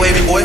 wavy boy.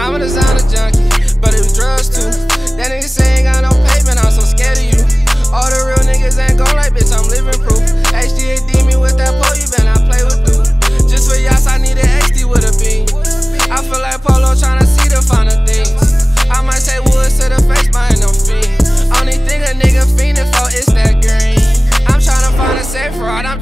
I'm a designer junkie, but it was drugs too. That nigga say ain't got no payment, I'm so scared of you. All the real niggas ain't gon' like bitch, I'm living proof. HDAD me with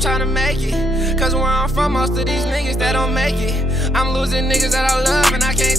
I'm tryna make it. Cause where I'm from, most of these niggas that don't make it. I'm losing niggas that I love and I can't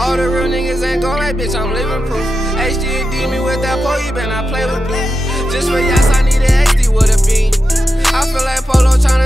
All the real niggas ain't gon' like bitch, I'm living proof. HDD me with that pole, you better not play with blue. Just for yes, I need an XD with a beam. I feel like Polo tryna